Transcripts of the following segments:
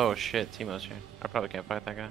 Oh shit, Teemo's here. I probably can't fight that guy.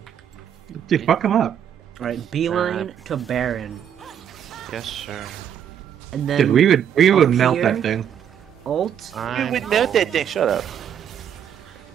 Dude, fuck him up. Alright, beeline to Baron. Yes, sir. And then Dude, we would we would melt here, that thing. ult. We would melt that thing. Shut up.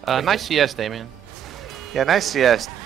Uh, nice CS, Damien. Yeah, nice CS.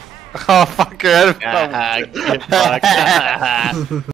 Oh, fuck your. Ah, get fucked.